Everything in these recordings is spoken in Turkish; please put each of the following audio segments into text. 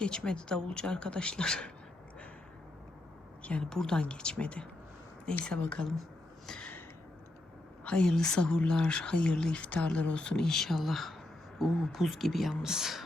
geçmedi davulcu arkadaşlar. Yani buradan geçmedi. Neyse bakalım. Hayırlı sahurlar, hayırlı iftarlar olsun inşallah. Uuu buz gibi yalnız.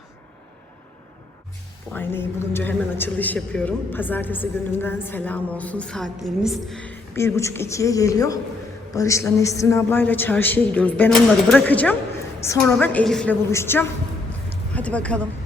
Bu aynayı bulunca hemen açılış yapıyorum. Pazartesi gününden selam olsun. Saatlerimiz bir buçuk ikiye geliyor. Barış'la Nesrin ablayla çarşıya gidiyoruz. Ben onları bırakacağım. Sonra ben Elif'le buluşacağım. Hadi bakalım.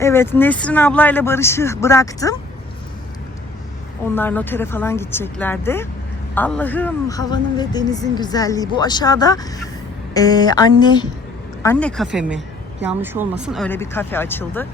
Evet Nesrin ablayla Barış'ı bıraktım. Onlar notere falan gideceklerdi. Allah'ım havanın ve denizin güzelliği. Bu aşağıda eee, anne anne kafe mi? Yanlış olmasın öyle bir kafe açıldı.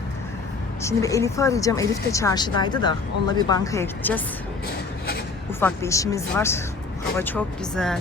Şimdi bir Elif'i arayacağım. Elif de çarşıdaydı da onunla bir bankaya gideceğiz. Ufak bir işimiz var. Hava çok güzel.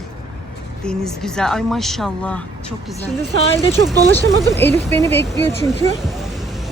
Deniz güzel. Ay maşallah. Çok güzel. Şimdi sahilde çok dolaşamadım. Elif beni bekliyor çünkü.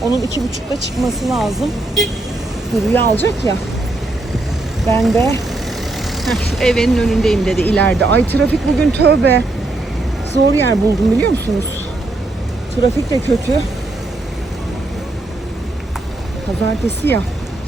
Onun iki buçukta çıkması lazım. Duru'yu alacak ya. Ben de heh, şu evin önündeyim dedi ileride. Ay trafik bugün tövbe. Zor yer buldum biliyor musunuz? Trafik de kötü. Pazartesi ya.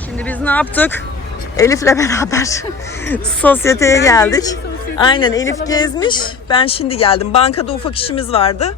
Şimdi biz ne yaptık? Elif'le beraber sosyeteye geldik. Aynen Elif gezmiş. Ben şimdi geldim. Bankada ufak işimiz vardı.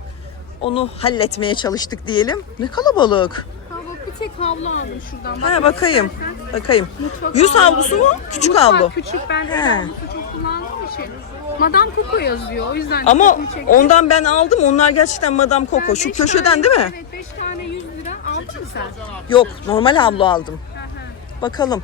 Onu halletmeye çalıştık diyelim. Ne kalabalık. Ha bak bir tek havlu aldım şuradan. Ha bakayım. Bakayım. Mutfak Yüz havlu. havlusu mu? Küçük Mutfak havlu. küçük ben He. el havlusu çok kullandığım için. Madame Coco yazıyor o yüzden Ama dikkatimi çekti. ondan ben aldım. Onlar gerçekten Madame Ben Coco. Şu beş köşeden tane- değil mi? Evet 5 tane 100 lira aldın mı sen? Yok, normal havlu aldım. Hı hı. Bakalım.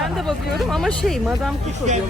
Ben de bakıyorum ama şey Madame Coco diyor.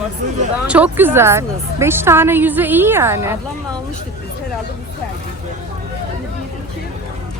Önce Çok güzel. hatırlarsınız. 5 tane yüze iyi yani. Ablamla almıştık biz. Herhalde bu sergiydi.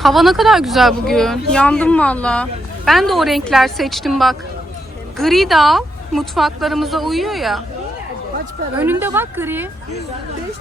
Hava ne kadar güzel bugün. Yandım valla. Ben de o renkler seçtim bak. Gri de al. Mutfaklarımıza uyuyor ya. Önünde bak gri.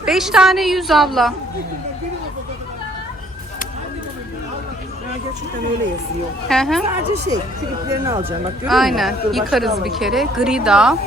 5 tane 100 abla. Gerçekten öyle yazıyor. Hı hı. Sadece şey, kliplerini alacağım. Bak görüyor musun? Aynen. Dur, Yıkarız bir kere. Gri de al.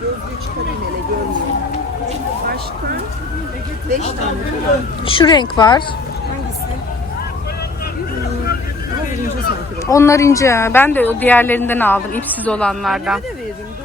Gözlüğü çıkarayım hele görmüyor. Başka? Beş tane falan. Şu renk var. Hangisi? Ama birinci sanki bak. Onlar ince. Ben de o diğerlerinden aldım. ipsiz olanlardan. Ne de veririm dur.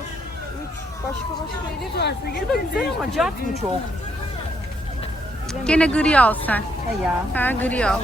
Üç. Başka başka elif versin. Şu da güzel ama cart mı çok? Gene gri al sen. He ya. Ha gri al.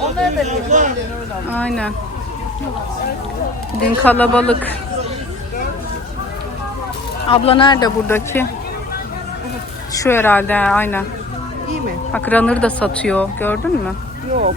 Onları da veririm. Aynen öyle al. Aynen. Dün kalabalık. Abla nerede buradaki? Şu herhalde ha, aynen. İyi mi? Bak runner da satıyor. Gördün mü? Yok.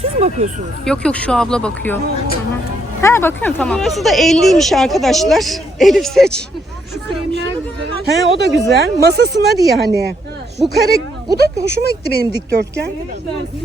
Siz mi bakıyorsunuz? Yok yok şu abla bakıyor. Hı hı. He bakıyorum tamam. Burası da 50'ymiş arkadaşlar. Elif seç. Şu kremler güzel. He o da güzel. Masasına diye hani. Bu kare bu da hoşuma gitti benim dikdörtgen.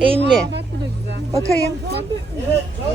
50. Bak bu da güzel. Bakayım.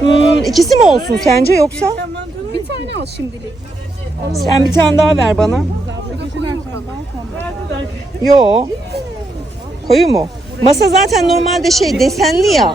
Hmm, ikisi mi olsun sence yoksa? Bir tane al şimdilik. Sen bir tane daha ver bana. Yo. Koyu mu? Masa zaten normalde şey desenli ya.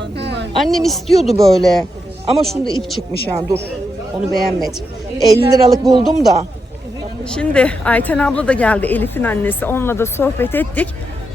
Annem istiyordu böyle. Ama şunda ip çıkmış ha dur. Onu beğenmedim. 50 liralık buldum da. Şimdi Ayten abla da geldi Elif'in annesi. Onunla da sohbet ettik.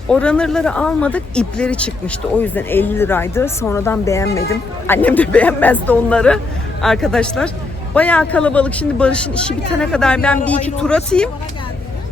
O runner'ları almadık. ipleri çıkmıştı. O yüzden 50 liraydı. Sonradan beğenmedim. Annem de beğenmezdi onları. Arkadaşlar bayağı kalabalık. Şimdi Barış'ın işi bitene kadar ben bir iki tur atayım.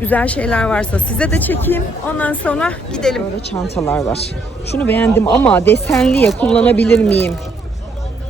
Güzel şeyler varsa size de çekeyim. Ondan sonra gidelim. Böyle çantalar var. Şunu beğendim ama desenli ya kullanabilir miyim?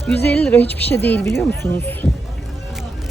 150 lira hiçbir şey değil biliyor musunuz?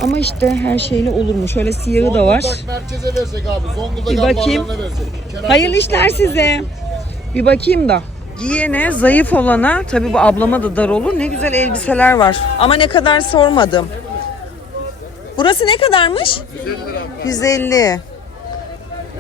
Ama işte her şeyle olur mu? Şöyle siyahı da var. Zonguldak merkeze versek abi. Zonguldak Bir bakayım. versek. Hayırlı işler size. Bir bakayım da. Giyene, zayıf olana, tabii bu ablama da dar olur. Ne güzel elbiseler var. Ama ne kadar sormadım. Burası ne kadarmış? 150.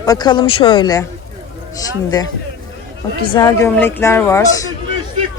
Bakalım şöyle. Şimdi. Bak güzel gömlekler var.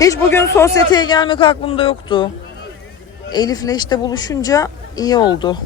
Hiç bugün sosyeteye gelmek aklımda yoktu. Elif'le işte buluşunca iyi oldu.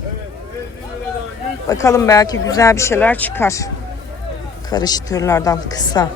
Bakalım belki güzel bir şeyler çıkar. Karıştırlardan kısa.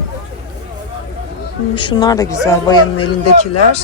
Hmm, Şunlar da güzel bayanın elindekiler.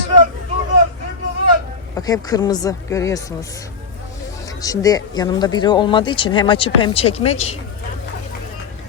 Bak hep kırmızı görüyorsunuz. Şimdi yanımda biri olmadığı için hem açıp hem çekmek.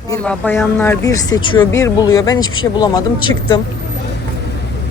Bir bayanlar bir seçiyor, bir buluyor. Ben hiçbir şey bulamadım. Çıktım.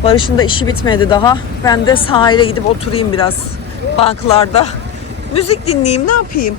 Barış'ın da işi bitmedi daha. Ben de sahile gidip oturayım biraz banklarda. Müzik dinleyeyim ne yapayım?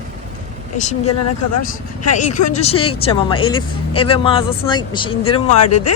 Eşim gelene kadar. Ha ilk önce şeye gideceğim ama Elif eve mağazasına gitmiş. indirim var dedi.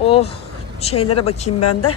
Oh şeylere bakayım ben de.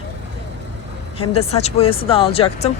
Hem de saç boyası da alacaktım.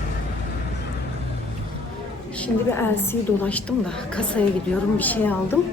Şimdi bir LC'yi dolaştım da kasaya gidiyorum bir şey aldım.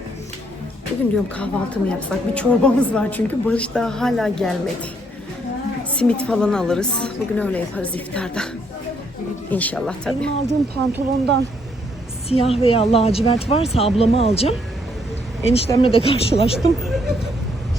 Bugün diyorum kahvaltı mı yapsak? Bir çorbamız var çünkü Barış daha hala gelmedi. Simit falan alırız. Bugün öyle yaparız iftarda. İnşallah tabii. Benim aldığım pantolondan siyah veya lacivert varsa ablama alacağım. Eniştemle de karşılaştım.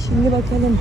Şimdi bakalım.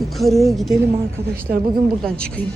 Yukarı gidelim arkadaşlar. Bugün buradan çıkayım.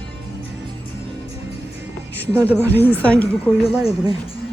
Şunları da böyle insan gibi koyuyorlar ya buraya.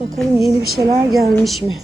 Bakalım yeni bir şeyler gelmiş mi?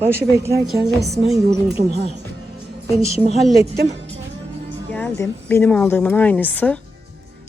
Barış'ı beklerken resmen yoruldum ha. Ben işimi hallettim. Geldim. Benim aldığımın aynısı.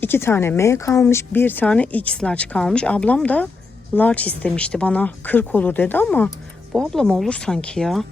İki tane M kalmış, bir tane X large kalmış. Ablam da large istemişti bana. 40 olur dedi ama bu ablam olur sanki ya.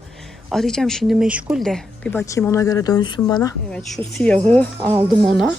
Arayacağım şimdi meşgul de. Bir bakayım ona göre dönsün bana. Evet şu siyahı aldım ona.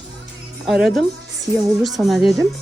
Aradım. Siyah olur sana dedim.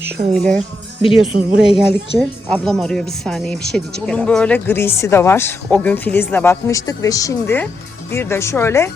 Şöyle biliyorsunuz buraya geldikçe ablam arıyor bir saniye bir şey diyecek Bunun böyle grisi de var. O gün Filiz'le bakmıştık ve şimdi bir de şöyle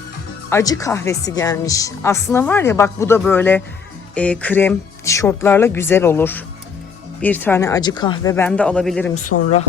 acı kahvesi gelmiş. Aslında var ya bak bu da böyle e, krem tişörtlerle güzel olur. Bir tane acı kahve ben de alabilirim sonra.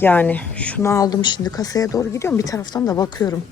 Yani şunu aldım şimdi kasaya doğru gidiyorum bir taraftan da bakıyorum.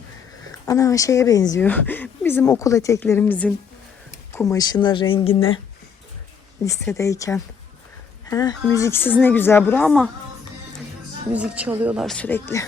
Ana şeye benziyor. Bizim okul eteklerimizin kumaşına, rengine lisedeyken. He, müziksiz ne güzel bura ama müzik çalıyorlar sürekli.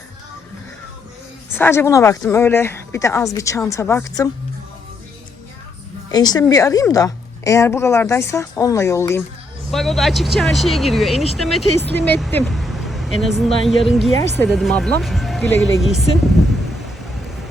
Sadece buna baktım öyle bir de az bir çanta baktım. Eniştemi bir arayayım da eğer buralardaysa onunla yollayayım. Bak o da açık çarşıya giriyor. Enişteme teslim ettim. En azından yarın giyerse dedim ablam. Güle güle giysin.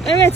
Evet.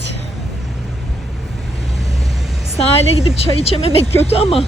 Sahile gidip çay içememek kötü ama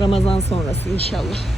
Ramazan sonrası inşallah.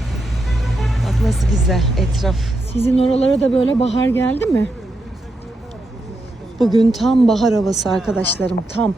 Nasıl güzel etraf. Sizin oralara da böyle bahar geldi mi? Bugün tam bahar havası arkadaşlarım tam.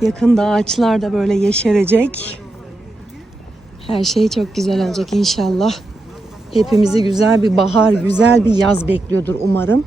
Yakında ağaçlar da böyle yeşerecek. Her şey çok güzel olacak inşallah. Hepimizi güzel bir bahar, güzel bir yaz bekliyordur umarım.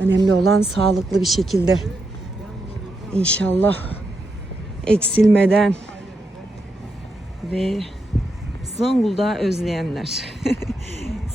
Önemli olan sağlıklı bir şekilde inşallah eksilmeden ve Zonguldak'ı özleyenler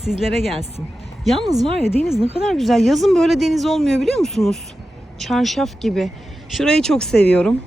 sizlere gelsin. Yalnız var ya deniz ne kadar güzel. Yazın böyle deniz olmuyor biliyor musunuz? Çarşaf gibi. Şurayı çok seviyorum.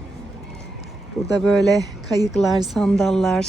Burada böyle kayıklar, sandallar.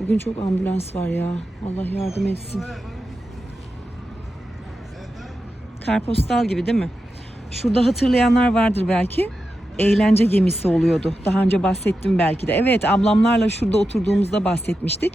Bugün çok ambulans var ya. Allah yardım etsin. Karpostal gibi değil mi? Şurada hatırlayanlar vardır belki. Eğlence gemisi oluyordu. Daha önce bahsettim belki de. Evet ablamlarla şurada oturduğumuzda bahsetmiştik.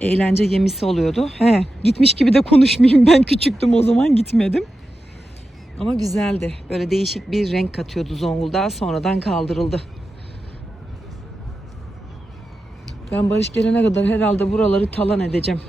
Eğlence gemisi oluyordu. He, gitmiş gibi de konuşmayayım. Ben küçüktüm o zaman gitmedim. Ama güzeldi. Böyle değişik bir renk katıyordu Zonguldak'a. Sonradan kaldırıldı. Ben Barış gelene kadar herhalde buraları talan edeceğim.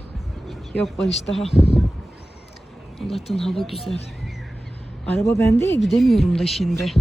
Yok Barış daha. Allah'tan hava güzel. Araba bende ya gidemiyorum da şimdi.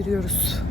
Yürüyoruz.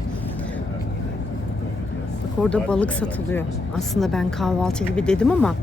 Bak orada balık satılıyor. Aslında ben kahvaltı gibi dedim ama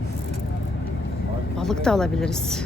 balık da alabiliriz.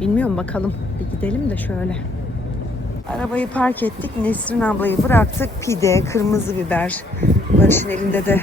Bilmiyorum bakalım. Bir gidelim de şöyle. Arabayı park ettik. Nesrin ablayı bıraktık. Pide, kırmızı biber. Barış'ın elinde de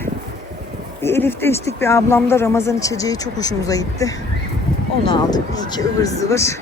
bir Elif'te içtik. Bir ablamda Ramazan içeceği çok hoşumuza gitti. Onu aldık. İyi ki ıvır zıvır.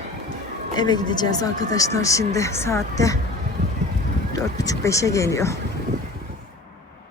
Eve gideceğiz arkadaşlar şimdi saatte. Dört buçuk beşe geliyor.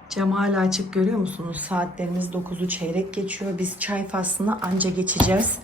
Cam hala açık görüyor musunuz? Saatlerimiz 9'u çeyrek geçiyor. Biz çay faslına anca geçeceğiz.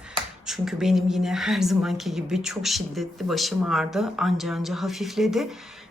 Çünkü benim yine her zamanki gibi çok şiddetli başım ağrıdı. Anca anca hafifledi.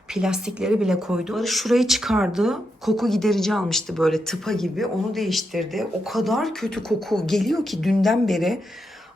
Plastikleri bile koydu. Şurayı çıkardı. Koku giderici almıştı böyle tıpa gibi. Onu değiştirdi. O kadar kötü koku geliyor ki dünden beri.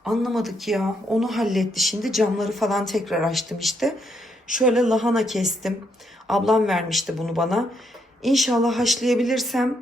Anlamadık ya. Onu halletti. Şimdi camları falan tekrar açtım işte. Şöyle lahana kestim. Ablam vermişti bunu bana. İnşallah haşlayabilirsem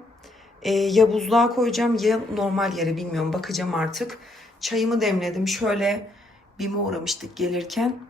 e, ya buzluğa koyacağım ya normal yere bilmiyorum bakacağım artık. Çayımı demledim. Şöyle BİM'e uğramıştık gelirken.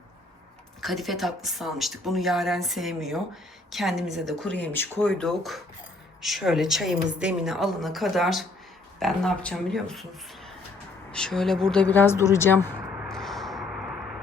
Kadife tatlısı almıştık. Bunu Yaren sevmiyor. Kendimize de kuru yemiş koyduk. Şöyle çayımız demine alana kadar ben ne yapacağım biliyor musunuz? Şöyle burada biraz duracağım.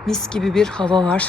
Mis gibi bir hava var.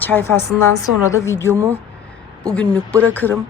Çay faslından sonra da videomu bugünlük bırakırım.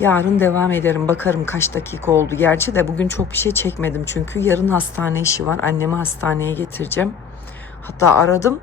Yarın devam ederim. Bakarım kaç dakika oldu. Gerçi de bugün çok bir şey çekmedim çünkü yarın hastane işi var. Annemi hastaneye getireceğim. Hatta aradım.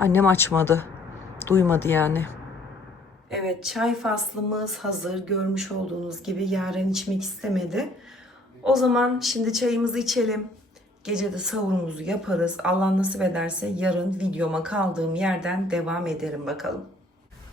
Annem açmadı. Duymadı yani. Evet çay faslımız hazır. Görmüş olduğunuz gibi Yaren içmek istemedi. O zaman şimdi çayımızı içelim. Gece de sahurumuzu yaparız. Allah nasip ederse yarın videoma kaldığım yerden devam ederim bakalım.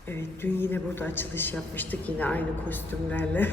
Evet dün yine burada açılış yapmıştık yine aynı kostümlerle.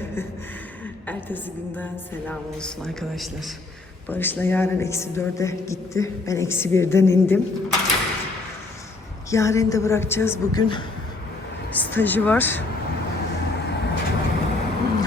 Ertesi günden selam olsun arkadaşlar. Barış'la yarın eksi dörde gitti. Ben eksi birden indim. Yarın da bırakacağız. Bugün stajı var.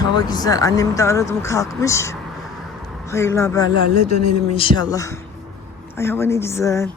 Hava güzel. Annemi de aradım kalkmış. Hayırlı haberlerle dönelim inşallah. Ay hava ne güzel.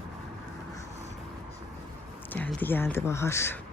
Geldi geldi bahar.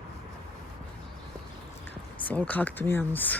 Zor kalktım yalnız.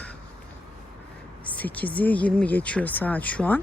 8'i 20 geçiyor saat şu an.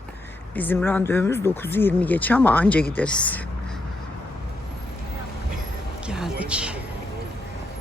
Bizim randevumuz 9'u 20 geçiyor ama anca gideriz. Geldik.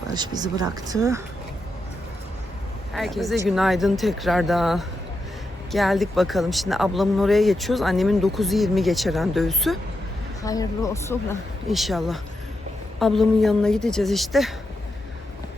Barış bizi bıraktı. Herkese günaydın tekrardan. Geldik bakalım. Şimdi ablamın oraya geçiyoruz. Annemin 9'u 20 geçe randevusu. Hayırlı olsun da. İnşallah. Ablamın yanına gideceğiz işte.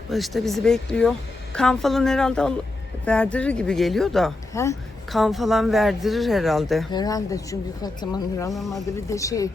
Barış da bizi bekliyor. Kan falan herhalde al- verdirir gibi geliyor da. He? Kan falan verdirir herhalde. Herhalde çünkü Fatıma'nın alamadı. Bir de şey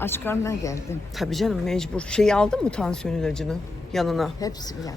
aç karnına geldim. Tabii canım mecbur. Şeyi aldın mı tansiyon ilacını yanına? Hepsi yandı.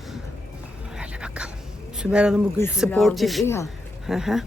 Öyle bakalım. Sümer Hanım bugün Sümer sportif. ya. Hı hı.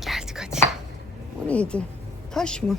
Geldik hadi. O neydi? Taş mı?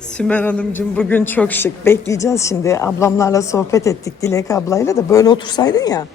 Sümer Hanımcığım bugün çok şık. Bekleyeceğiz şimdi. Ablamlarla sohbet ettik Dilek ablayla da böyle otursaydın ya.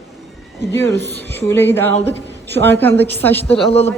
Gidiyoruz. Şule'yi de aldık. Şu arkandaki saçları alalım.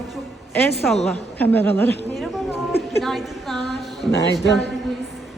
El salla kameralara. Merhabalar, günaydınlar. Günaydın.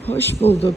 Hoş bulduk.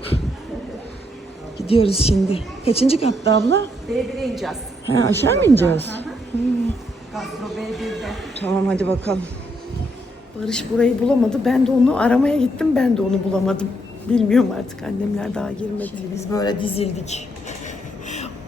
Gidiyoruz şimdi. Kaçıncı katta abla? B1'e ineceğiz. Ha, aşağı mı ineceğiz? Gastro B1'de. Tamam hadi bakalım. Barış burayı bulamadı. Ben de onu aramaya gittim. Ben de onu bulamadım. Bilmiyorum artık annemler daha girmedi. biz böyle dizildik.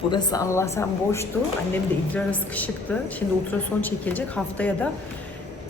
Burası Allah sen boştu. Annem de idrar sıkışıktı. Şimdi ultrason çekilecek. Haftaya da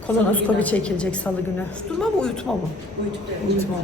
kolonoskopi çekilecek salı günü. Uyutma mı uyutma mı? Uyutma.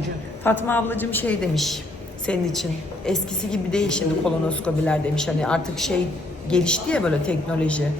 Fatma ablacığım şey demiş senin için. Eskisi gibi değil şimdi kolonoskopiler demiş. Hani artık şey gelişti ya böyle teknoloji.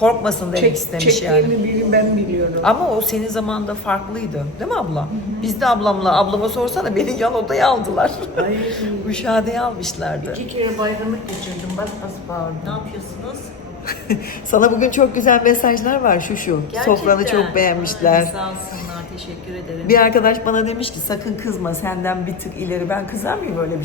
Korkmasın demek istemiş yani. bilin ben biliyorum. Ama o senin zamanında farklıydı. Değil mi abla? Biz de ablamla, ablama sorsana beni yan odaya aldılar. Müşahedeye almışlardı. İki kere bayramı geçirdim. Bas bas bağırdım. Ne yapıyorsunuz? Sana bugün çok güzel mesajlar var şu şu. Sofranı çok beğenmişler. Ay, Sağ olsunlar, teşekkür ederim. Bir arkadaş bana demiş ki sakın kızma senden bir tık ileri. Ben kızar mıyım öyle bir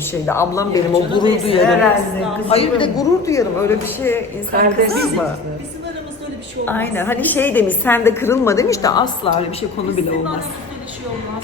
şeyde? Ablam benim o canım, gurur neyse, duyarım. herhalde, Hayır bir de gurur duyarım. Öyle bir şey insan kızar mı? Bizim aramızda öyle bir şey olmaz. Aynen hani şey demiş sen de kırılma demiş de asla öyle bir şey konu bile Bizim olmaz. aramızda öyle bir şey olmaz.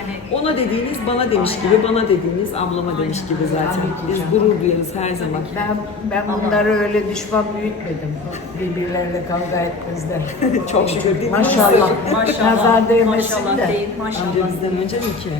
Yani Ona dediğiniz bana demiş gibi, bana dediğiniz ablama demiş gibi zaten. Biz gurur duyarız her zaman. Ben, ben bunları öyle düşman büyütmedim. Birbirleriyle kavga etmezler. Çok şükür değil? Maşallah. maşallah, Nazar değmesin maşallah de. değil, maşallah. Amca bizden önce mi ki?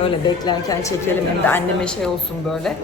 Öyle beklerken çekelim hem de anneme şey olsun böyle.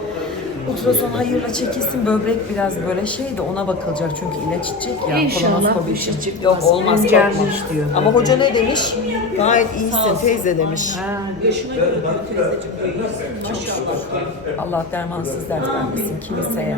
Ultrason hayırla çekilsin böbrek biraz böyle şey de ona bakılacak çünkü ilaç içecek ya İnşallah kolonoskopi bir şey için. çıkmaz. Yok olmaz Önce korkma. iş diyor. Ama hoca ne demiş? Gayet iyisin teyze demiş. yaşına göre diyor teyzeciğim. Allah dermansız dert vermesin kimseye.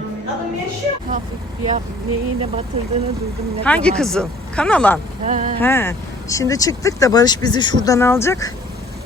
Hafif ya neyine batıldığını duydum. Ne Hangi kızın? Kanalan. He. He. Şimdi çıktık da Barış bizi şuradan alacak.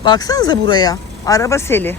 Baksanıza buraya. Araba seli.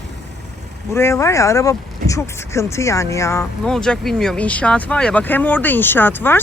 Buraya var ya araba çok sıkıntı yani ya. Ne olacak bilmiyorum. İnşaat var ya bak hem orada inşaat var.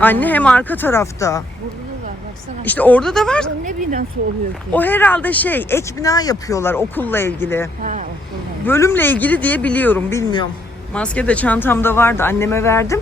Anne hem arka tarafta. Burada var baksana. İşte orada da var. O ne binası oluyor ki? O herhalde şey ek bina yapıyorlar okulla ilgili. Ha okul. Bölümle ilgili diye biliyorum bilmiyorum. Maske de çantamda vardı anneme verdim.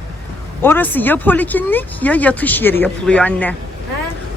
Orası ya poliklinik ya yatış yeri yapılıyor anne.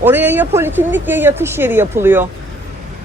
Oraya ya poliklinik ya yatış yeri yapılıyor.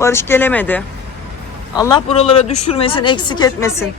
Barış gelemedi. Allah buralara düşürmesin, eksik etmesin.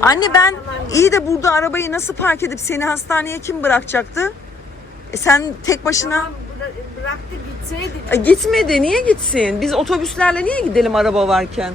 Anne ben iyi de burada arabayı nasıl park edip seni hastaneye kim bırakacaktı? E sen tek başına Bıraktı gitseydi. E, gitmedi. Niye gitsin? Biz otobüslerle niye gidelim araba varken?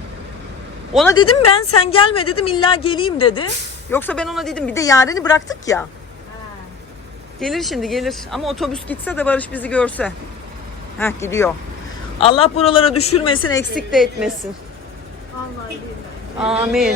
Ona dedim ben sen gelme dedim illa geleyim dedi. Yoksa ben ona dedim bir de Yaren'i bıraktık ya. Gelir şimdi gelir. Ama otobüs gitse de Barış bizi görse. Heh gidiyor. Allah buralara düşürmesin, eksik de etmesin. Amin.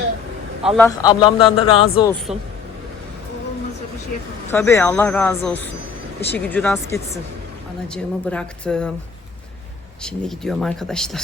Allah ablamdan da razı olsun. Olmasa bir şey Tabii Allah razı olsun. İşi gücü rast gitsin. Anacığımı bıraktım. Şimdi gidiyorum arkadaşlar.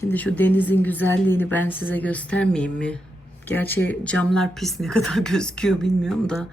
Şimdi şu denizin güzelliğini ben size göstermeyeyim mi? Gerçi camlar pis ne kadar gözüküyor bilmiyorum da.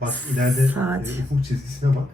Bak ileride Saat. e, ufuk çizgisine bak.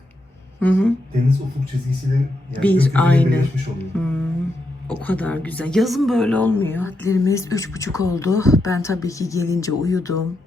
Hı hı. Deniz ufuk çizgisiyle yani Bir, gökyüzüyle aynı. birleşmiş oluyor. O kadar güzel. Yazın böyle olmuyor. Saatlerimiz üç buçuk oldu. Ben tabii ki gelince uyudum.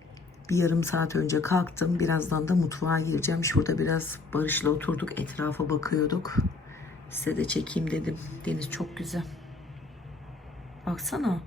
Bir yarım saat önce kalktım. Birazdan da mutfağa gireceğim. Şurada biraz Barış'la oturduk. Etrafa bakıyorduk. Size de çekeyim dedim. Deniz çok güzel. Baksana.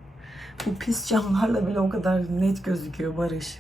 Bu pis camlarla bile o kadar net gözüküyor Barış.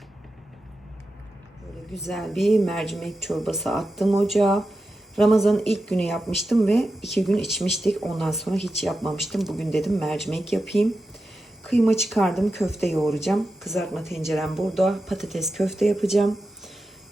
Böyle güzel bir mercimek çorbası attım ocağa. Ramazan'ın ilk günü yapmıştım ve iki gün içmiştik. Ondan sonra hiç yapmamıştım. Bugün dedim mercimek yapayım. Kıyma çıkardım, köfte yoğuracağım. Kızartma tencerem burada. Patates köfte yapacağım.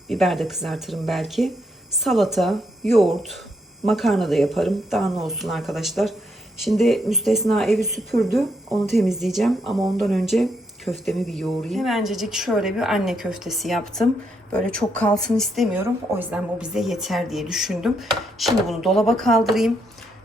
Biber de kızartırım belki. Salata, yoğurt, makarna da yaparım. Daha ne olsun arkadaşlar. Şimdi müstesna evi süpürdü. Onu temizleyeceğim ama ondan önce köftemi bir yoğurayım. Hemencecik şöyle bir anne köftesi yaptım. Böyle çok kalsın istemiyorum. O yüzden bu bize yeter diye düşündüm. Şimdi bunu dolaba kaldırayım.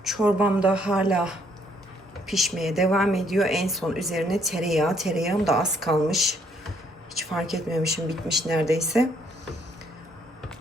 Çorbam da hala pişmeye devam ediyor. En son üzerine tereyağı. Tereyağım da az kalmış. Hiç fark etmemişim bitmiş neredeyse.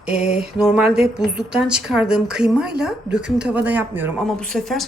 Ee, normalde buzluktan çıkardığım kıymayla döküm tavada yapmıyorum. Ama bu sefer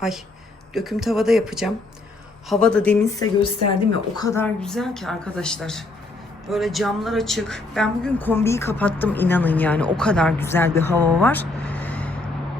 ay döküm tavada yapacağım. Hava da demin size gösterdim ya o kadar güzel ki arkadaşlar. Böyle camlar açık. Ben bugün kombiyi kapattım inanın yani o kadar güzel bir hava var.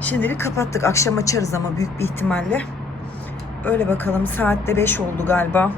Şimdilik kapattık. Akşam açarız ama büyük bir ihtimalle. Öyle bakalım. Saatte 5 oldu galiba.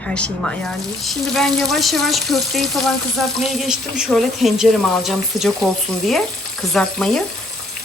Her şeyimi ayarlayayım. Şimdi ben yavaş yavaş köfteyi falan kızartmaya geçtim. Şöyle tenceremi alacağım sıcak olsun diye kızartmayı.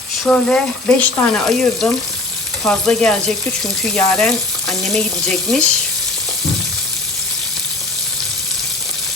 Şöyle 5 tane ayırdım. Fazla gelecekti çünkü Yaren anneme gidecekmiş.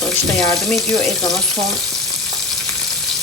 Barış da yardım ediyor. Ezana son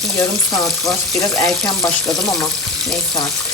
bir yarım saat var. Biraz erken başladım ama neyse artık.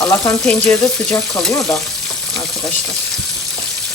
Allah'tan tencerede sıcak kalıyor da arkadaşlar.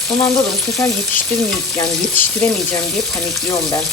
Son anda da bu sefer yetiştirmeyip yani yetiştiremeyeceğim diye panikliyorum ben.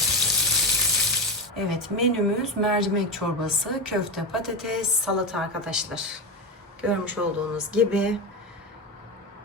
Evet menümüz mercimek çorbası, köfte, patates, salata arkadaşlar. Görmüş olduğunuz gibi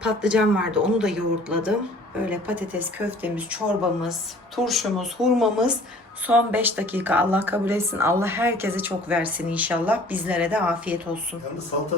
patlıcan vardı onu da yoğurtladım. Böyle patates köftemiz, çorbamız, turşumuz, hurmamız. Son 5 dakika Allah kabul etsin. Allah herkese çok versin inşallah. Bizlere de afiyet olsun. Yalnız salata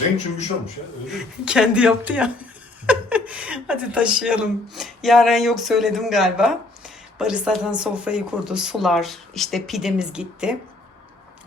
renk cümbüş olmuş ya. Öyle? Kendi yaptı ya. Hadi taşıyalım. Yaren yok söyledim galiba. Barış zaten sofrayı kurdu. Sular, işte pidemiz gitti.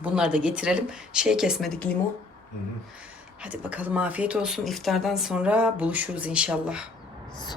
Bunları da getirelim. Şey kesmedik limon. Hadi bakalım afiyet olsun. İftardan sonra buluşuruz inşallah.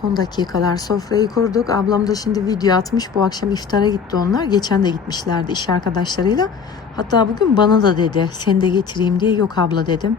Son dakikalar sofrayı kurduk. Ablam da şimdi video atmış. Bu akşam iftara gitti onlar. Geçen de gitmişlerdi iş arkadaşlarıyla. Hatta bugün bana da dedi. Seni de getireyim diye. Yok abla dedim.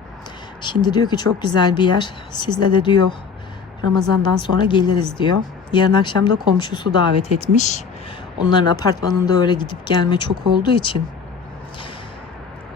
Şimdi diyor ki çok güzel bir yer. Sizle de diyor Ramazan'dan sonra geliriz diyor. Yarın akşam da komşusu davet etmiş. Onların apartmanında öyle gidip gelme çok olduğu için.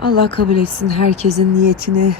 Allah kabul etsin herkesin niyetini.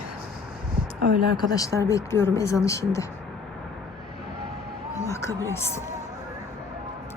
Öyle arkadaşlar bekliyorum ezanı şimdi. Allah kabul etsin.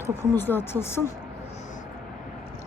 Topumuz da atılsın.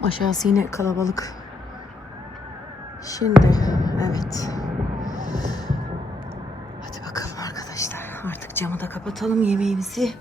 Aşağısı yine kalabalık. Şimdi evet. Hadi bakalım arkadaşlar. Artık camı da kapatalım yemeğimizi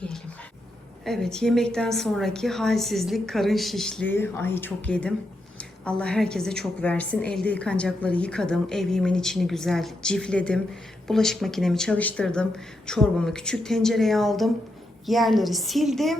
yiyelim. Evet yemekten sonraki halsizlik, karın şişliği. Ay çok yedim. Allah herkese çok versin. Elde yıkanacakları yıkadım. Evimin içini güzel cifledim. Bulaşık makinemi çalıştırdım. Çorbamı küçük tencereye aldım. Yerleri sildim.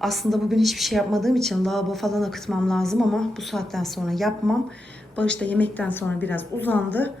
Aslında bugün hiçbir şey yapmadığım için lavabo falan akıtmam lazım ama bu saatten sonra yapmam. Barış da yemekten sonra biraz uzandı.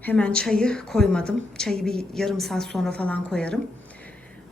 Hemen çayı koymadım. Çayı bir yarım saat sonra falan koyarım.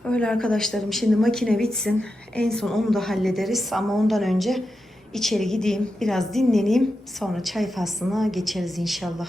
Öyle arkadaşlarım şimdi makine bitsin. En son onu da hallederiz ama ondan önce içeri gideyim. Biraz dinleneyim. Sonra çay faslına geçeriz inşallah.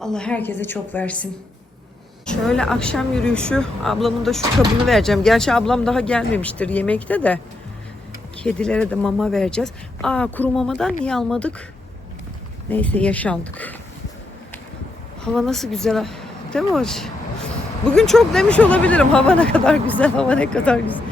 Allah herkese çok versin. Şöyle akşam yürüyüşü ablamın da şu kabını vereceğim. Gerçi ablam daha gelmemiştir yemekte de. Kedilere de mama vereceğiz. Aa kuru mamadan niye almadık? Neyse yaş aldık. Hava nasıl güzel? Değil mi hoş? Bugün çok demiş olabilirim. Hava ne kadar güzel, hava ne kadar güzel.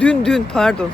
Dün dün pardon.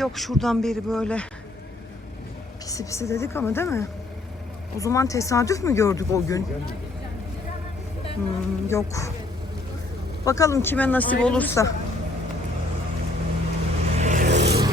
Yok şuradan beri böyle. Pisi pisi dedik ama değil mi? O zaman tesadüf mü gördük o gün? Hmm, yok. Bakalım kime nasip olursa.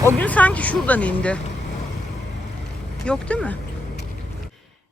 O gün sanki şuradan indi. Yok değil mi?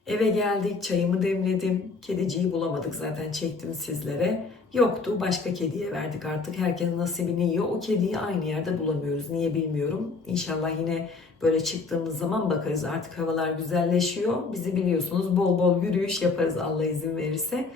Eve geldik, çayımı demledim. Kediciyi bulamadık zaten çektim sizlere. Yoktu, başka kediye verdik artık. Herkesin nasibini yiyor. O kediyi aynı yerde bulamıyoruz. Niye bilmiyorum. İnşallah yine böyle çıktığımız zaman bakarız. Artık havalar güzelleşiyor. Bizi biliyorsunuz bol bol yürüyüş yaparız Allah izin verirse.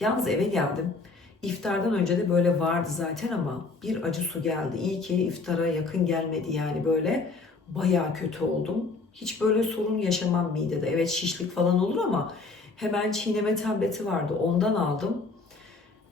Yalnız eve geldim. İftardan önce de böyle vardı zaten ama bir acı su geldi. İyi ki iftara yakın gelmedi yani böyle. Bayağı kötü oldum. Hiç böyle sorun yaşamam midede. Evet şişlik falan olur ama hemen çiğneme tableti vardı. Ondan aldım.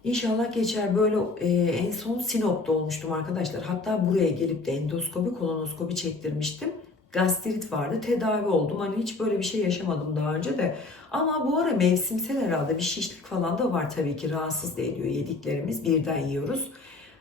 İnşallah geçer. Böyle e, en son Sinop'ta olmuştum arkadaşlar. Hatta buraya gelip de endoskopi, kolonoskopi çektirmiştim. Gastrit vardı. Tedavi oldum. Hani hiç böyle bir şey yaşamadım daha önce de. Ama bu ara mevsimsel herhalde bir şişlik falan da var tabii ki. Rahatsız da ediyor yediklerimiz. Birden yiyoruz.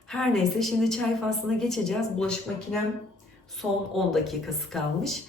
Her neyse şimdi çay faslına geçeceğiz. Bulaşık makinem son 10 dakikası kalmış.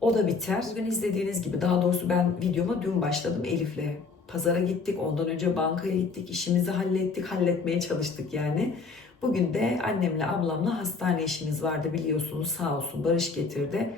O da biter. Bugün izlediğiniz gibi daha doğrusu ben videoma dün başladım Elif'le. Pazara gittik, ondan önce bankaya gittik, işimizi hallettik, halletmeye çalıştık yani. Bugün de annemle ablamla hastane işimiz vardı biliyorsunuz sağ olsun Barış getirdi.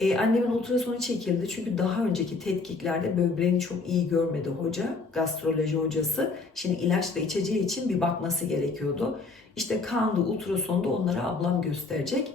Ee, annemin ultrasonu çekildi çünkü daha önceki tetkiklerde böbreğini çok iyi görmedi hoca, gastroloji hocası. Şimdi ilaç da içeceği için bir bakması gerekiyordu. İşte kandı, ultrasonda onlara ablam gösterecek.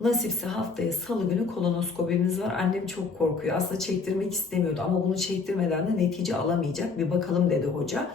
Nasipse haftaya salı günü kolonoskopimiz var. Annem çok korkuyor. Aslında çektirmek istemiyordu ama bunu çektirmeden de netice alamayacak. Bir bakalım dedi hoca.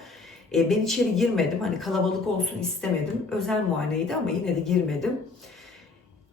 E, ben içeri girmedim. Hani kalabalık olsun istemedim. Özel muayeneydi ama yine de girmedim.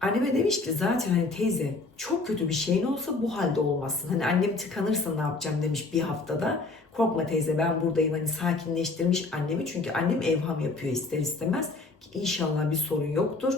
Anneme demiş ki zaten hani teyze çok kötü bir şeyin olsa bu halde olmazsın. Hani annem tıkanırsa ne yapacağım demiş bir haftada. Korkma teyze ben buradayım hani sakinleştirmiş annemi. Çünkü annem evham yapıyor ister istemez. Ki inşallah bir sorun yoktur.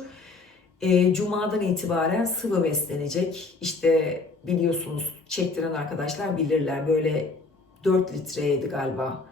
E, Cuma'dan itibaren sıvı beslenecek. İşte biliyorsunuz çektiren arkadaşlar bilirler böyle 4 litreydi galiba.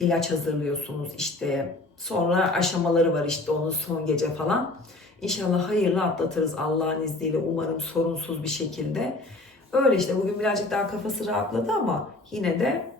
İlaç hazırlıyorsunuz işte sonra aşamaları var işte onun son gece falan. İnşallah hayırlı atlatırız Allah'ın izniyle umarım sorunsuz bir şekilde. Öyle işte bugün birazcık daha kafası rahatladı ama yine de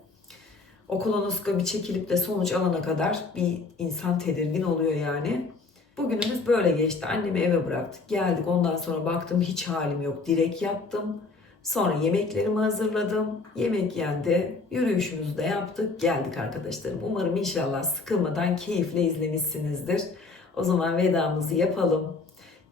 o kolonoskopi çekilip de sonuç alana kadar bir insan tedirgin oluyor yani. Bugünümüz böyle geçti. Annemi eve bıraktık. Geldik ondan sonra baktım hiç halim yok. Direkt yattım. Sonra yemeklerimi hazırladım. Yemek yendi. Yürüyüşümüzü de yaptık. Geldik arkadaşlarım. Umarım inşallah sıkılmadan keyifle izlemişsinizdir. O zaman vedamızı yapalım.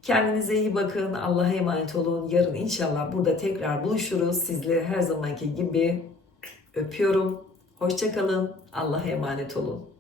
Kendinize iyi bakın. Allah'a emanet olun. Yarın inşallah burada tekrar buluşuruz. Sizleri her zamanki gibi öpüyorum. Hoşçakalın. Allah'a emanet olun.